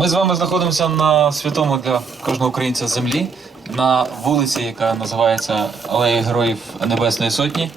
Ми з вами знаходимося на святому для кожного українця землі, на вулиці, яка називається Алея Героїв Небесної Сотні,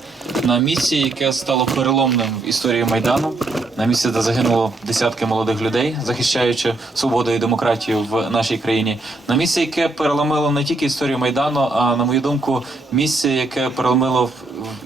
на місці, яке стало переломним в історії Майдану, на місці, де загинуло десятки молодих людей, захищаючи свободу і демократію в нашій країні, на місце, яке переломило не тільки історію Майдану, а на мою думку, місце, яке переломило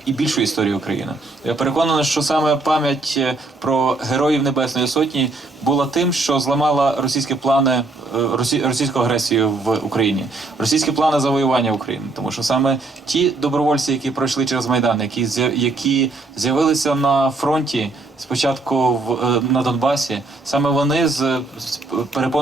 і більшу історію України. Я переконаний, що саме пам'ять е, про героїв Небесної Сотні була тим, що зламала російські плани е, російську агресію в Україні, російські плани завоювання України, тому що саме ті добровольці, які пройшли через майдан, які які з'явилися на фронті. Спочатку в е, на Донбасі саме вони з, з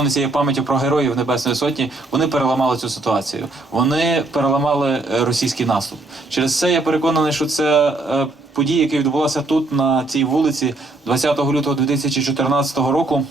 цією пам'яттю про героїв Небесної Сотні. Вони переламали цю ситуацію. Вони переламали е, російський наступ. Через це я переконаний, що це Події, подія, яка відбулася тут на цій вулиці 20 лютого 2014 року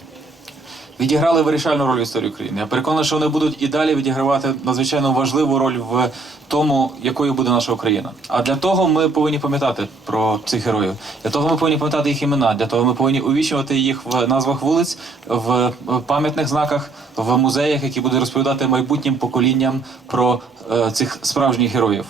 відіграли вирішальну роль в історії України. Я переконаний, що вони будуть і далі відігравати надзвичайно важливу роль в тому, якою буде наша Україна. А для того ми повинні пам'ятати про цих героїв. Для того ми повинні пам'ятати їх імена. Для того ми повинні увічнювати їх в назвах вулиць, в пам'ятних знаках, в музеях, які будуть розповідати майбутнім поколінням про е, цих справжніх героїв.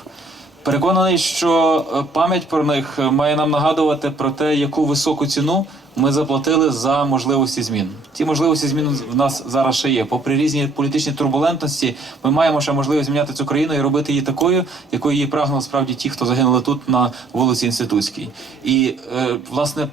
Переконаний, що е, пам'ять про них е, має нам нагадувати про те, яку високу ціну ми заплатили за можливості змін. Ті можливості змін в нас зараз ще є. Попри різні політичні турбулентності, ми маємо ще можливість зміняти цю країну і робити її такою, якою її прагнули справді ті, хто загинули тут на вулиці Інститутській. І е, власне.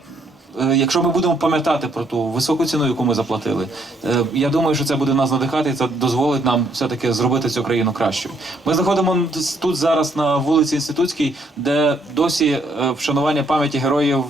Е, Якщо ми будемо пам'ятати про ту високу ціну, яку ми заплатили, е, я думаю, що це буде нас надихати, і це дозволить нам все-таки зробити цю країну кращою. Ми знаходимо тут зараз на вулиці Інститутській, де досі е, вшанування пам'яті героїв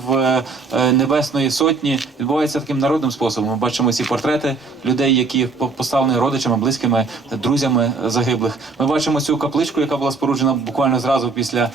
Небесної Сотні відбувається таким народним способом. Ми бачимо ці портрети людей, які по- поставлені родичами, близькими, друзями загиблих. Ми бачимо цю капличку, яка була споруджена буквально зразу після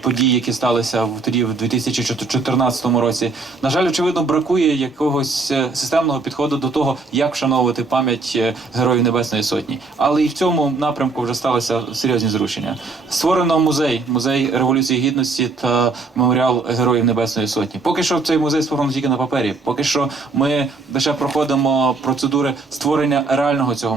подій, які сталися тоді, в 2014 році. На жаль, очевидно, бракує якогось е, системного підходу до того, як вшановувати пам'ять е, героїв Небесної Сотні. Але і в цьому напрямку вже сталися серйозні зрушення. Створено музей, музей революції гідності та меморіал героїв Небесної Сотні. Поки що цей музей створений тільки на папері. Поки що ми лише проходимо процедури створення реального цього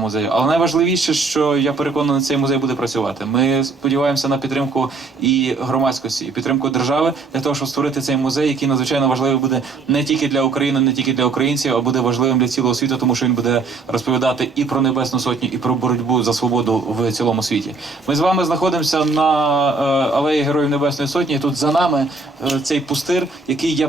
музею. Але найважливіше, що я переконаний, цей музей буде працювати. Ми сподіваємося на підтримку і громадськості, і підтримку держави для того, щоб створити цей музей, який надзвичайно важливий буде не тільки для України, не тільки для українців, а буде важливим для цілого світу, тому що він буде розповідати і про небесну сотню, і про боротьбу за свободу в цілому світі. Ми з вами знаходимося на е, алеї Героїв Небесної Сотні. Тут за нами е, цей пустир, який я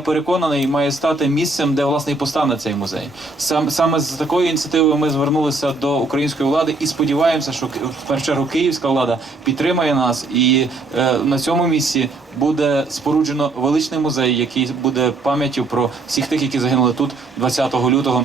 переконаний має стати місцем, де власне і постане цей музей. Сам саме з такою ініціативою ми звернулися до української влади і сподіваємося, що в першу чергу київська влада підтримає нас, і е, на цьому місці буде споруджено величний музей, який буде пам'яттю про всіх тих, які загинули тут 20 лютого.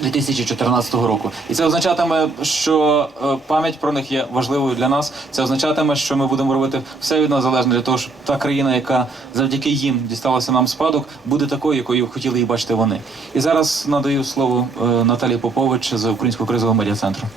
2014 року, і це означатиме, що е, пам'ять про них є важливою для нас. Це означатиме, що ми будемо робити все від нас залежне для того, щоб та країна, яка завдяки їм дісталася нам спадок, буде такою, якою хотіли її бачити вони. І зараз надаю слово е, Наталії Попович з Українського кризового медіа центру.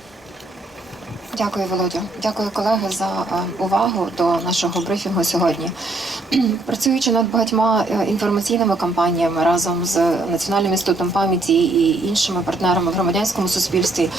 Дякую, Володю. Дякую, колеги, за е, увагу до нашого брифінгу сьогодні. Працюючи над багатьма е, інформаційними кампаніями разом з Національним інститутом пам'яті і іншими партнерами в громадянському суспільстві.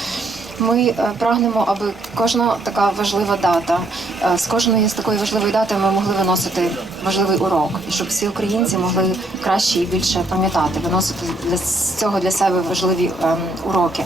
Ми е, прагнемо, аби кожна така важлива дата з кожної з такої важливої дати ми могли виносити важливий урок, і щоб всі українці могли краще і більше пам'ятати, виносити для цього для себе важливі ем, уроки.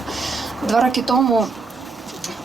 Два роки тому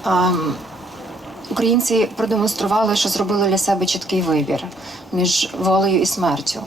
Ем, Українці продемонстрували, що зробили для себе чіткий вибір між волею і смертю.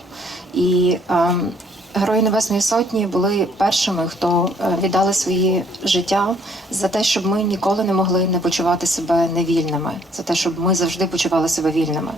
І ем, Герої Небесної Сотні були першими, хто е, віддали свої життя за те, щоб ми ніколи не могли не почувати себе невільними, за те, щоб ми завжди почували себе вільними.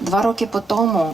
Два роки по тому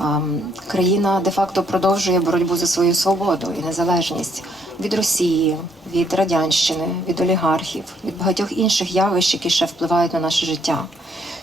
ем, країна де-факто продовжує боротьбу за свою свободу і незалежність від Росії, від радянщини, від олігархів, від багатьох інших явищ, які ще впливають на наше життя.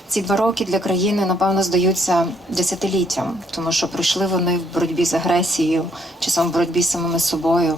Ці два роки для країни, напевно, здаються десятиліттям, тому що пройшли вони в боротьбі з агресією, часом в боротьбі з самими собою.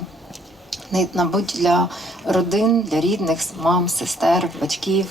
Мабуть, для родин, для рідних, мам, сестер, батьків,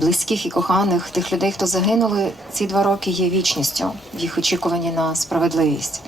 близьких і коханих, тих людей, хто загинули, ці два роки є вічністю в їх очікуванні на справедливість.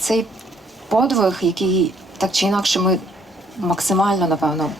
Цей подвиг, який так чи інакше ми максимально, напевно,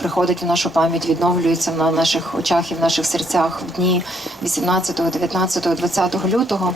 приходить в нашу пам'ять, відновлюється на наших очах і в наших серцях в дні 18, 19, 20 лютого.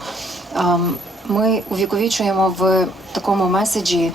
Ем, Ми увіковічуємо в такому меседжі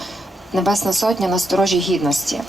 Небесна Сотня на сторожі гідності.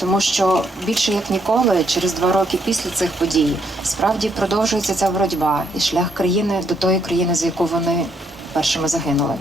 Тому що більше як ніколи, через два роки після цих подій, справді продовжується ця боротьба і шлях країни до тої країни, за яку вони першими загинули.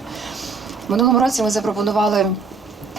Минулому році ми запропонували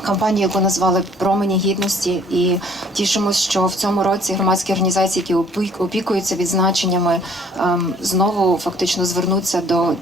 кампанію, яку назвали Промені гідності, і тішимось, що в цьому році громадські організації, які опік- опікуються відзначеннями, ем, знову фактично звернуться до,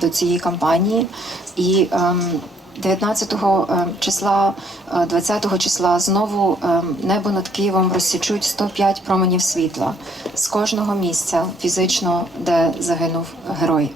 до цієї кампанії. І ем, 19 е, числа, е, 20 числа знову е, небо над Києвом розсічуть 105 променів світла з кожного місця фізично, де загинув герой.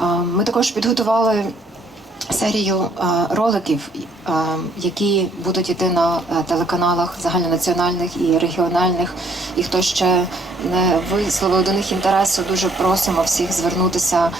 Е, Ми також підготували серію е, роликів, е, які будуть йти на е, телеканалах загальнонаціональних і регіональних. І хто ще не висловив до них інтересу, дуже просимо всіх звернутися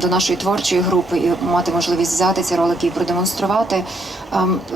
до нашої творчої групи і мати можливість взяти ці ролики і продемонструвати. Е,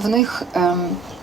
В них е,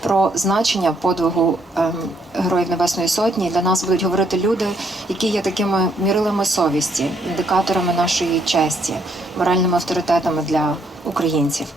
про значення подвигу ем, Героїв Небесної Сотні для нас будуть говорити люди, які є такими мірилами совісті, індикаторами нашої честі, моральними авторитетами для українців.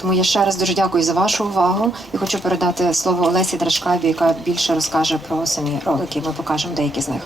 Тому я ще раз дуже дякую за вашу увагу і хочу передати слово Олесі Драшкабі, яка більше розкаже про самі ролики. Ми покажемо деякі з них.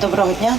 Доброго дня.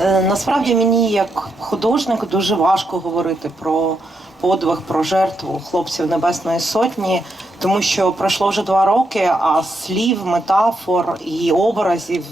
Е, Насправді мені, як художнику, дуже важко говорити про подвиг, про жертву хлопців Небесної Сотні, тому що пройшло вже два роки, а слів, метафор і образів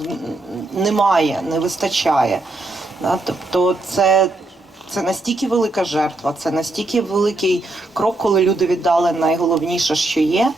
немає, не вистачає. Тобто це, це настільки велика жертва, це настільки великий крок, коли люди віддали найголовніше, що є.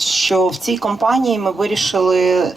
Що в цій компанії ми вирішили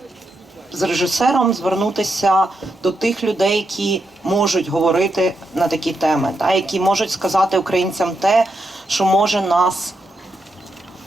з режисером звернутися до тих людей, які можуть говорити на такі теми, та які можуть сказати українцям те, що може нас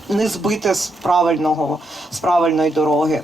не збити з правильного з правильної дороги.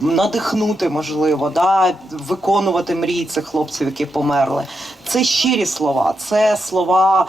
Надихнути можливо, да, виконувати мрії цих хлопців, які померли. Це щирі слова. Це слова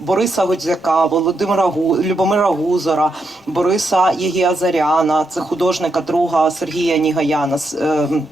Бориса Годзяка, Володимира Гу, Любомира Гузора, Бориса Єгіазаряна, це художника друга Сергія Нігаяна. ем,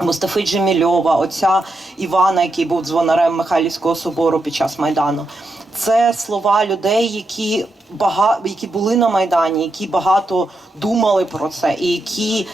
Мустафи Джемільова, отця Івана, який був дзвонарем Михайлівського собору під час майдану. Це слова людей, які бага... які були на майдані, які багато думали про це, і які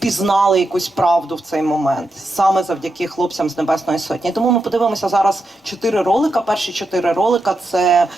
пізнали якусь правду в цей момент саме завдяки хлопцям з Небесної Сотні. Тому ми подивимося зараз чотири ролика. Перші чотири ролика це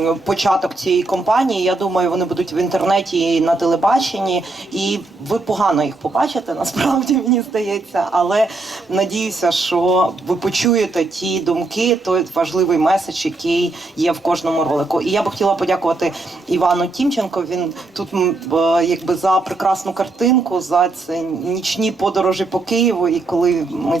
початок цієї компанії. Я думаю, вони будуть в інтернеті і на телебаченні, і ви погано їх побачите. Насправді мені здається, але надіюся, що ви почуєте ті думки, той важливий меседж, який є в кожному ролику. І я би хотіла подякувати Івану Тімченко. Він тут е, якби за прекрасну картинку, за це нічні подорожі по Києву, і коли ми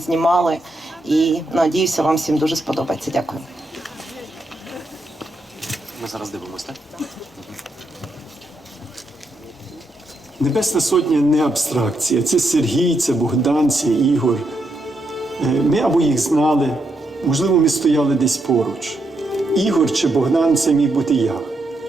знімали. І надіюся, вам всім дуже сподобається. Дякую. Ми зараз дивимося, так? Небесна Сотня не абстракція. Це Сергій, це Богдан, це Ігор. Е, Ми або їх знали, можливо, ми стояли десь поруч. Ігор чи Богдан це міг бути я.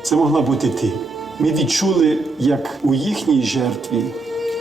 Це могла бути ти. Ми відчули, як у їхній жертві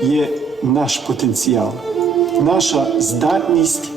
є наш потенціал, наша здатність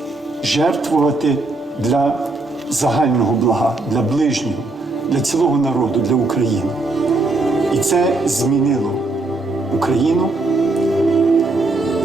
жертвувати для загального блага, для ближнього, для цілого народу, для України. І це змінило Україну.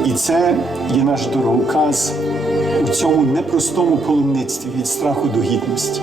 І це є наш дороговказ у цьому непростому паломництві від страху до гідності.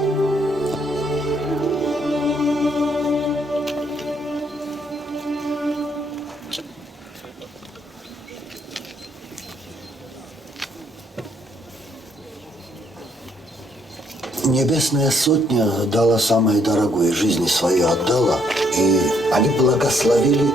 Небесная сотня дала самое дорогое, жизни свои отдала. И они благословили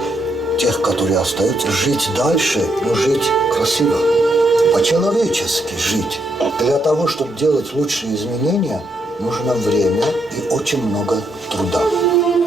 тех, которые остаются, жить дальше, но жить красиво, по-человечески жить. Для того, чтобы делать лучшие изменения, нужно время и очень много труда.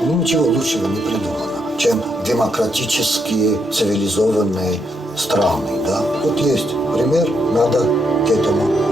Ну, ничего лучшего не придумано, чем демократические, цивилизованные страны. Да? Вот есть пример, надо к этому.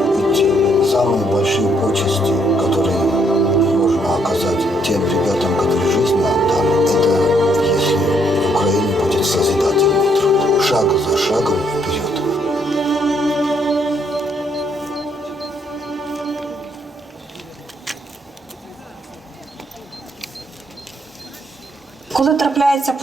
Самые большие почести, которые можно оказать тем, ребятам,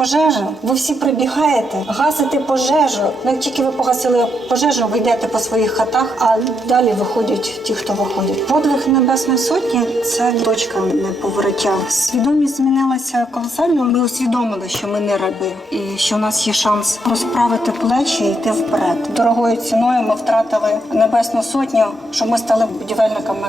пожежа, ви всі прибігаєте, гасите пожежу. Ну, як тільки ви погасили пожежу, ви йдете по своїх хатах, а далі виходять ті, хто виходять. Подвиг Небесної Сотні це точка неповороття. Свідомість змінилася колосально. Ми усвідомили, що ми не раби, і що у нас є шанс розправити плечі і йти вперед. Дорогою ціною ми втратили Небесну Сотню, що ми стали будівельниками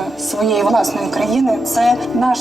своєї власної країни. Це наш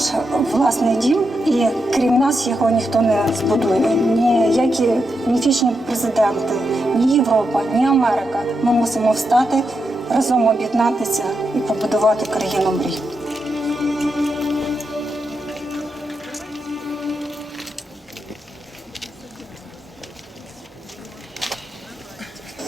власний дім, і крім нас його ніхто не збудує. Ніякі міфічні президенти, ні Європа, ні Америка. Ми мусимо встати разом об'єднатися і побудувати країну мрій.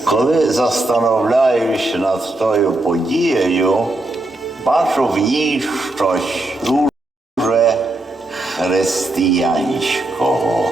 Коли застановляюсь над тою подією, бачу в ній щось християнського.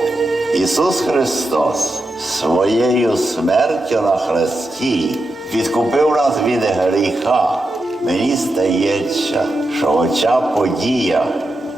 Ісус Христос своєю смертю на хресті відкупив нас від гріха. Мені здається, що оця подія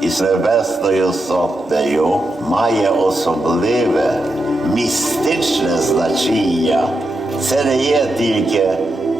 із небесною сотнею має особливе містичне значення. Це не є тільки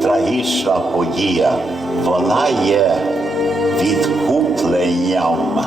трагічна подія, вона є відкупленням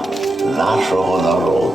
нашого народу.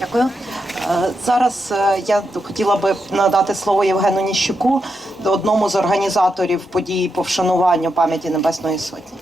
Дякую. Е, Зараз е, я хотіла би надати слово Євгену Ніщуку, одному з організаторів події по вшануванню пам'яті Небесної Сотні.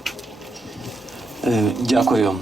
Е, Дякую,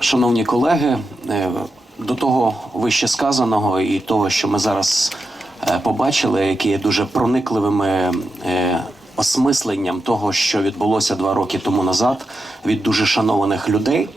шановні колеги. До того вище сказаного і того, що ми зараз побачили, які є дуже проникливими е, осмисленням того, що відбулося два роки тому назад від дуже шанованих людей.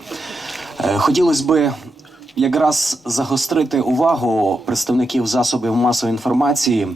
Е, Хотілося би якраз загострити увагу представників засобів масової інформації,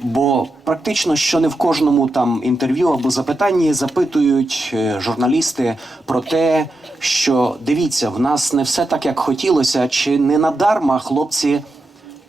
бо практично що не в кожному там інтерв'ю або запитанні запитують е, журналісти про те, що дивіться, в нас не все так, як хотілося, чи не надарма хлопці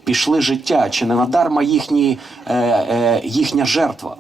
пішли життя, чи не надарма їхні, е, е, їхня жертва.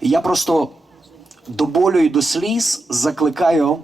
Я просто до болю і до сліз закликаю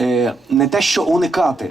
е, не те, що уникати,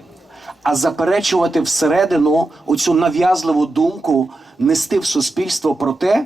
а заперечувати всередину оцю нав'язливу думку, нести в суспільство про те,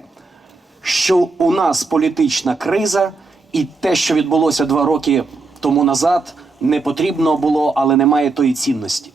що у нас політична криза, і те, що відбулося два роки тому назад, не потрібно було, але немає тої цінності.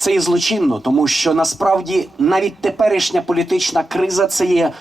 Це є злочинно, тому що насправді навіть теперішня політична криза це є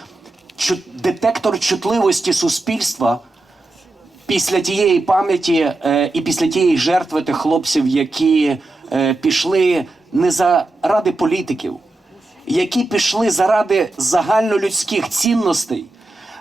детектор чутливості суспільства після тієї пам'яті е, і після тієї жертви тих хлопців, які е, пішли не заради політиків, які пішли заради загальнолюдських цінностей,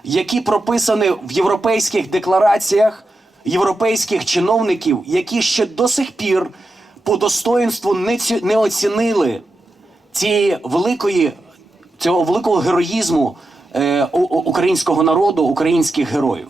які прописані в європейських деклараціях європейських чиновників, які ще до сих пір по достоїнству не, не оцінили цієї великої, цього великого героїзму е, українського народу, українських героїв.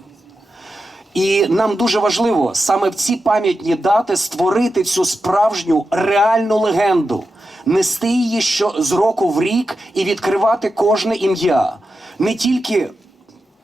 І нам дуже важливо саме в ці пам'ятні дати створити цю справжню реальну легенду, нести її що з року в рік і відкривати кожне ім'я. Не тільки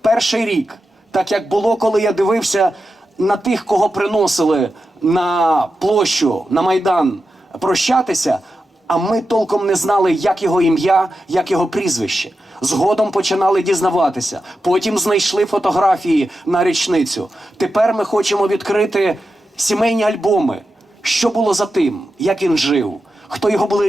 перший рік, так як було, коли я дивився на тих, кого приносили на площу, на майдан прощатися. А ми толком не знали, як його ім'я, як його прізвище. Згодом починали дізнаватися. Потім знайшли фотографії на річницю. Тепер ми хочемо відкрити сімейні альбоми. Що було за тим, як він жив, хто його були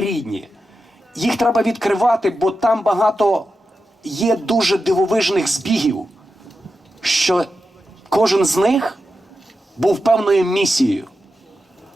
рідні. Їх треба відкривати, бо там багато є дуже дивовижних збігів, що кожен з них був певною місією,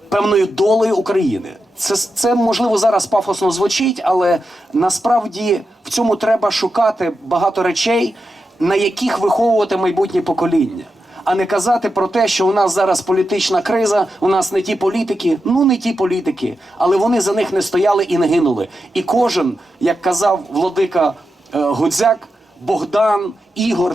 певною долею України. Це, це можливо зараз пафосно звучить, але насправді в цьому треба шукати багато речей, на яких виховувати майбутнє покоління. А не казати про те, що у нас зараз політична криза, у нас не ті політики, ну не ті політики, але вони за них не стояли і не гинули. І кожен, як казав владика Гудзяк, Богдан, Ігор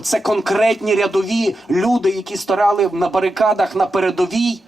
це конкретні рядові люди, які стояли на барикадах на передовій.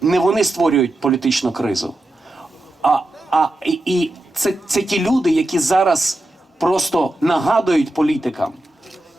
Не вони створюють політичну кризу. А, а і, і це, це ті люди, які зараз просто нагадують політикам,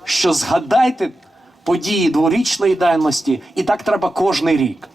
що згадайте події дворічної давності, і так треба кожний рік.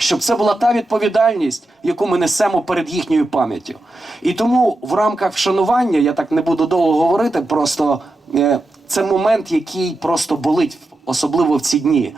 Щоб це була та відповідальність, яку ми несемо перед їхньою пам'яттю. І тому в рамках вшанування, я так не буду довго говорити, просто е, це момент, який просто болить, особливо в ці дні.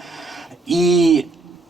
І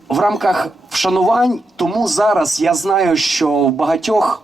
в рамках вшанувань, тому зараз я знаю, що в багатьох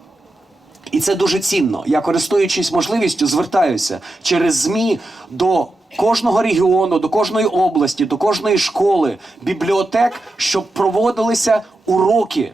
і це дуже цінно. Я користуючись можливістю, звертаюся через ЗМІ до кожного регіону, до кожної області, до кожної школи, бібліотек, щоб проводилися уроки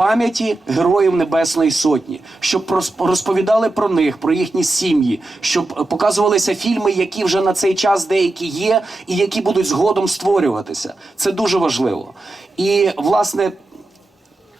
пам'яті героїв Небесної Сотні, щоб розповідали про них, про їхні сім'ї, щоб показувалися фільми, які вже на цей час деякі є, і які будуть згодом створюватися. Це дуже важливо. І власне.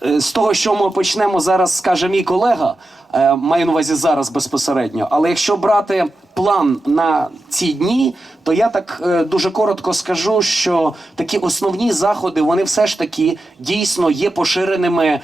Е, З того, що ми почнемо зараз, скаже мій колега, е, маю на увазі зараз безпосередньо. Але якщо брати план на ці дні, то я так е, дуже коротко скажу, що такі основні заходи вони все ж таки дійсно є поширеними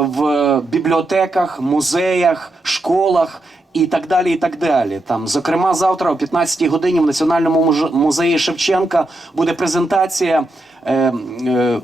в бібліотеках, музеях, школах. І так далі, і так далі. Там, зокрема, завтра о 15-й годині в Національному музеї Шевченка буде презентація е, е,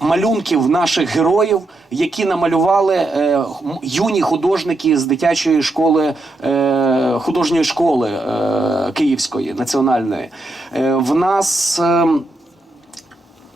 малюнків наших героїв, які намалювали е, юні художники з дитячої школи е, художньої школи е, Київської національної. Е, в нас е,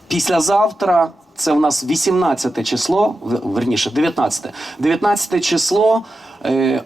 післязавтра. Це в нас 18 число, верніше, 19. 19 число е,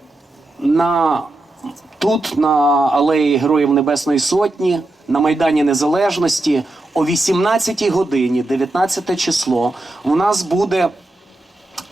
на, тут, на алеї Героїв Небесної Сотні, на Майдані Незалежності, о 18 годині, 19 число, у нас буде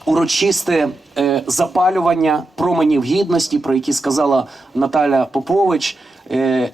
урочисте е, запалювання променів гідності, про які сказала Наталя Попович. Е,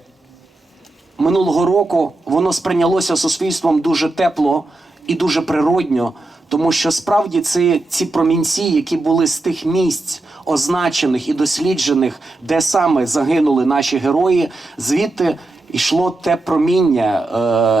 минулого року воно сприйнялося суспільством дуже тепло і дуже природньо, тому що справді ці, ці промінці, які були з тих місць, означених і досліджених, де саме загинули наші герої, звідти йшло те проміння,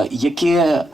е, яке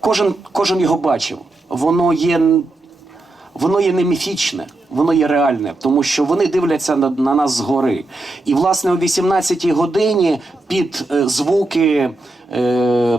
кожен, кожен його бачив. Воно є воно є не міфічне, воно є реальне, тому що вони дивляться на, на нас згори. І власне о 18-й годині під е, звуки е,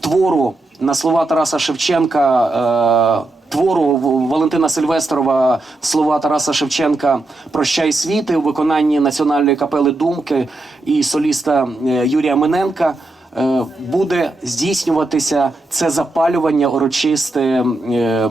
твору на слова Тараса Шевченка. Е, Твору Валентина Сильвестрова слова Тараса Шевченка Прощай світи у виконанні національної капели Думки і соліста е, Юрія Миненка е, буде здійснюватися це запалювання урочисте е,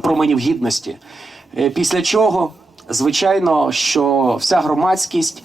променів гідності. Після чого, звичайно, що вся громадськість,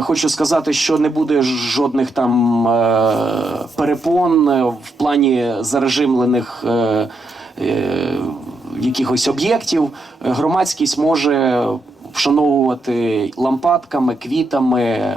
хочу сказати, що не буде жодних там перепон в плані зарежимлених. Е, Якихось об'єктів Е, громадськість може вшановувати лампадками, квітами,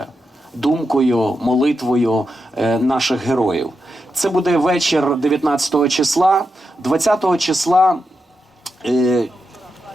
думкою, молитвою е, наших героїв. Це буде вечір 19 числа, 20 числа.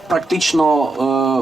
Практично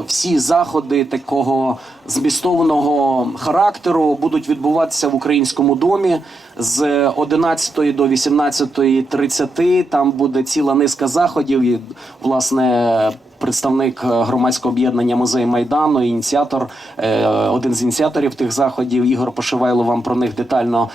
е, всі заходи такого змістовного характеру будуть відбуватися в українському домі з 11 до 18.30. Там буде ціла низка заходів. І, власне, представник е, громадського об'єднання музей Майдану, ініціатор, е, один з ініціаторів тих заходів, Ігор Пошивайло вам про них детально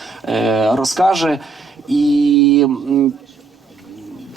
розкаже. І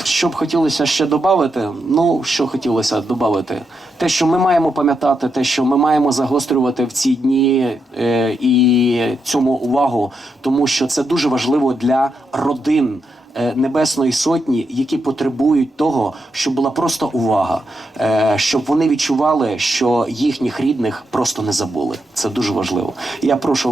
що б хотілося ще додати? Ну, що хотілося додати? Те, що ми маємо пам'ятати, те, що ми маємо загострювати в ці дні е, і цьому увагу, тому що це дуже важливо для родин. е, Небесної сотні, які потребують того, щоб була просто увага, е, щоб вони відчували, що їхніх рідних просто не забули. Це дуже важливо. Я прошу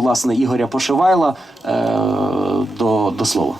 власне Ігоря Пошивайла е, до, до слова.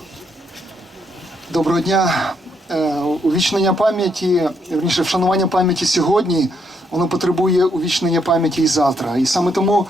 Доброго дня. Е, Увічнення пам'яті, верніше, вшанування пам'яті сьогодні, воно потребує увічнення пам'яті і завтра. І саме тому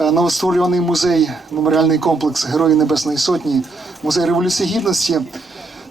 е, новостворюваний музей, меморіальний комплекс Герої Небесної Сотні, музей Революції Гідності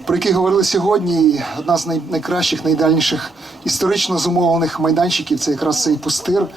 про який говорили сьогодні, одна з найкращих, найдальніших історично зумовлених майданчиків це якраз цей пустир.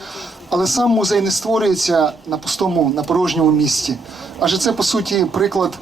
Але сам музей не створюється на пустому, на порожньому місці. Адже це, по суті, приклад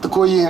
такої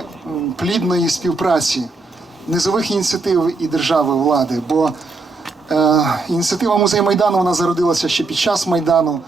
плідної співпраці низових ініціатив і держави влади. Бо е, ініціатива музей Майдану вона зародилася ще під час Майдану,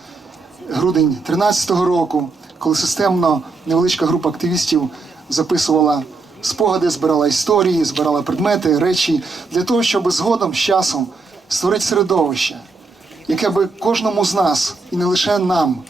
грудень 13-го року, коли системно невеличка група активістів записувала спогади, збирала історії, збирала предмети, речі для того, щоб згодом з часом створити середовище, яке би кожному з нас, і не лише нам,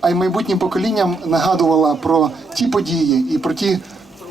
а й майбутнім поколінням нагадувала про ті події і про ті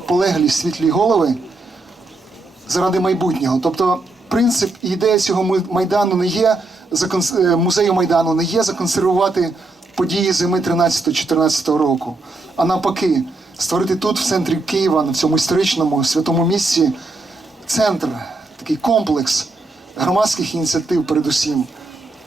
полеглі світлі голови заради майбутнього. Тобто принцип і ідея цього майдану не є е, музею майдану не є законсервувати події зими 13-14 року, а навпаки, створити тут, в центрі Києва, на цьому історичному святому місці, центр, такий комплекс громадських ініціатив, передусім,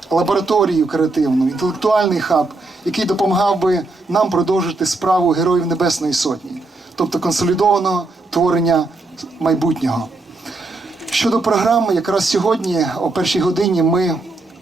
лабораторію креативну, інтелектуальний хаб, який допомагав би нам продовжити справу Героїв Небесної Сотні, тобто консолідованого творення майбутнього. Щодо програми, якраз сьогодні, о першій годині, ми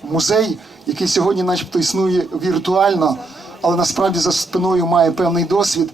музей, який сьогодні, начебто, існує віртуально, але насправді за спиною має певний досвід.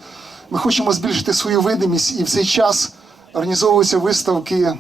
Ми хочемо збільшити свою видимість, і в цей час організовуються виставки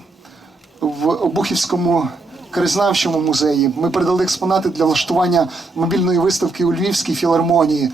в Обухівському краєзнавчому музеї. Ми передали експонати для влаштування мобільної виставки у Львівській філармонії,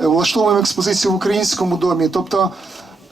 Е, влаштовуємо експозицію в українському домі. Тобто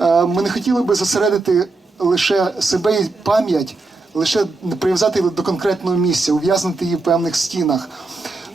е, ми не хотіли би зосередити лише себе і пам'ять, лише прив'язати до конкретного місця, ув'язнити її в певних стінах.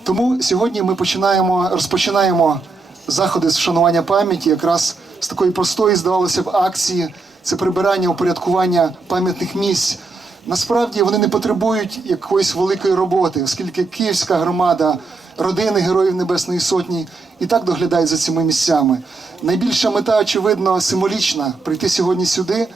Тому сьогодні ми починаємо розпочинаємо заходи з вшанування пам'яті, якраз з такої простої, здавалося б, акції. Це прибирання, упорядкування пам'ятних місць. Насправді вони не потребують якоїсь великої роботи, оскільки Київська громада, родини Героїв Небесної Сотні і так доглядають за цими місцями. Найбільша мета, очевидно, символічна прийти сьогодні сюди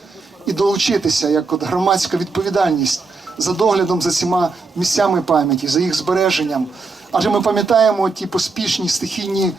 і долучитися як от громадська відповідальність за доглядом за цими місцями пам'яті, за їх збереженням. Адже ми пам'ятаємо ті поспішні стихійні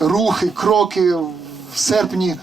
рухи, кроки в серпні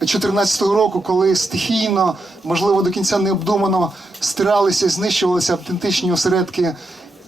2014 року, коли стихійно, можливо, до кінця необдумано стиралися і знищувалися автентичні осередки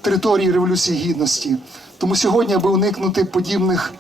території Революції Гідності. Тому сьогодні, аби уникнути подібних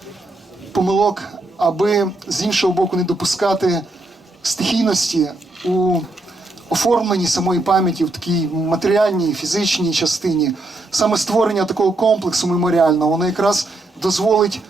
помилок, аби з іншого боку не допускати стихійності у оформленні самої пам'яті в такій матеріальній, фізичній частині, саме створення такого комплексу меморіального, воно якраз дозволить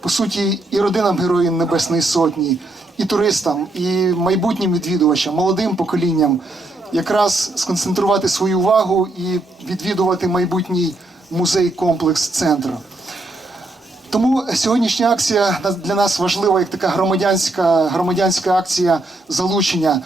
по суті і родинам Героїв Небесної Сотні, і туристам, і майбутнім відвідувачам, молодим поколінням якраз сконцентрувати свою увагу і відвідувати майбутній музей-комплекс центру. Тому сьогоднішня акція для нас важлива як така громадянська, громадянська акція залучення.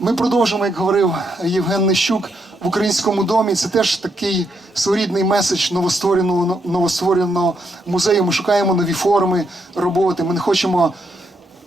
Ми продовжимо, як говорив Євген Нищук, в українському домі. Це теж такий своєрідний меседж новоствореного новоствореного музею. Ми шукаємо нові форми роботи. Ми не хочемо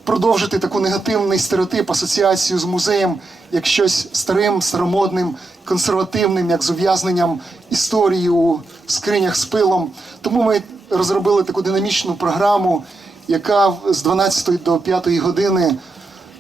продовжити таку негативний стереотип, асоціацію з музеєм як щось старим, старомодним, консервативним, як з ув'язненням історії у скринях з пилом. Тому ми розробили таку динамічну програму, яка з 12 до 5 години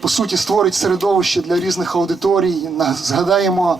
по суті створить середовище для різних аудиторій. Згадаємо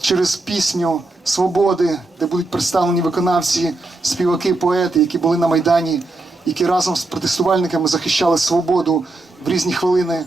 через пісню Свободи, де будуть представлені виконавці, співаки, поети, які були на Майдані, які разом з протестувальниками захищали свободу в різні хвилини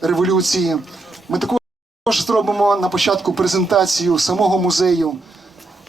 революції. Ми також зробимо на початку презентацію самого музею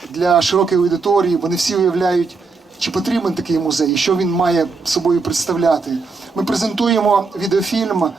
для широкої аудиторії. Вони всі уявляють, чи потрібен такий музей, що він має собою представляти. Ми презентуємо відеофільм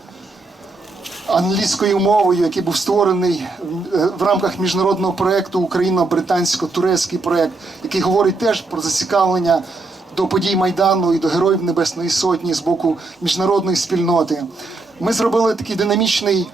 англійською мовою, який був створений е, в рамках міжнародного проєкту Україно-британсько-турецький проєкт, який говорить теж про зацікавлення до подій Майдану і до Героїв Небесної Сотні з боку міжнародної спільноти. Ми зробили такий динамічний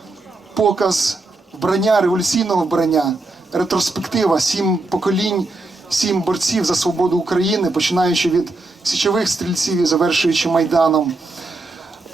показ вбрання, революційного вбрання, ретроспектива, сім поколінь, сім борців за свободу України, починаючи від січових стрільців і завершуючи Майданом.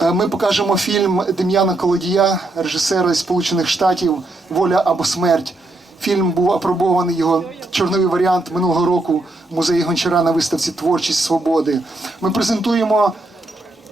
Е, Ми покажемо фільм Дем'яна Колодія, режисера Сполучених Штатів Воля або смерть. Фільм був апробований його чорновий варіант минулого року музеї Гончара на виставці Творчість свободи. Ми презентуємо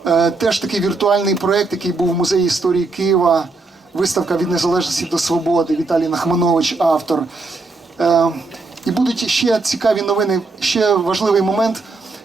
е, теж такий віртуальний проєкт, який був в музеї історії Києва виставка від незалежності до свободи. Віталій Нахманович, автор. Е, І будуть ще цікаві новини. Ще важливий момент.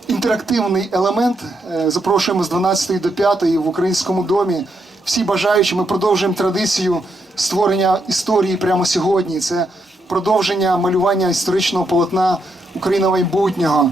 Інтерактивний елемент. Е, Запрошуємо з 12 до 5 в українському домі. Всі бажаючі, ми продовжуємо традицію створення історії прямо сьогодні. Це продовження малювання історичного полотна Україна майбутнього.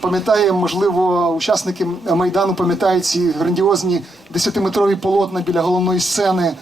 Пам'ятає, можливо, учасники Майдану пам'ятають ці грандіозні 10-метрові полотна біля головної сцени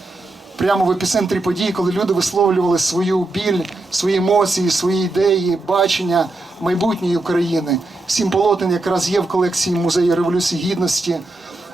прямо в епіцентрі подій, коли люди висловлювали свою біль, свої емоції, свої ідеї, бачення майбутньої України. Сім полотен якраз є в колекції музею Революції Гідності.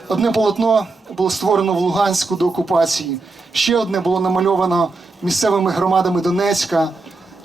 Одне полотно було створено в Луганську до окупації. Ще одне було намальовано місцевими громадами Донецька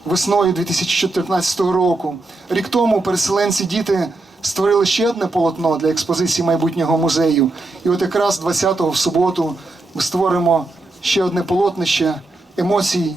весною 2014 року. Рік тому переселенці діти створили ще одне полотно для експозиції майбутнього музею. І от якраз 20-го в суботу ми створимо ще одне полотнище емоцій,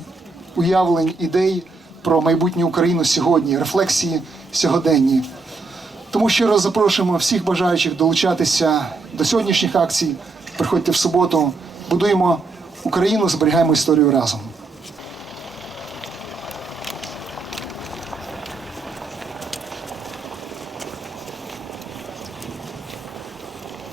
уявлень, ідей про майбутню Україну сьогодні, рефлексії сьогоденні. Тому щиро запрошуємо всіх бажаючих долучатися до сьогоднішніх акцій. Приходьте в суботу, будуємо Україну, зберігаємо історію разом.